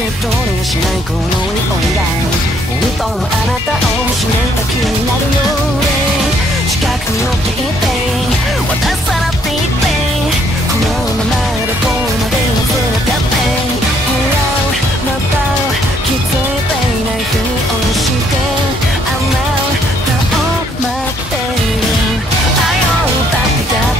どにしないこの匂いが。本当のあなたを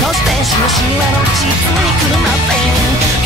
こしてしましまの実に来るまで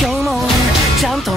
今日もちゃんと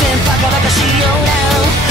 電波がバカしような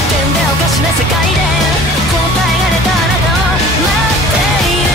点でおかしな世界で答えが出たあなたを待っている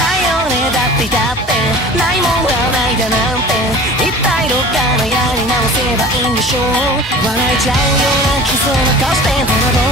あよねだっていたってないもんはないだなんて一体どっからやり直せばいいんでしょう笑えちゃうようなきそうな顔してドラド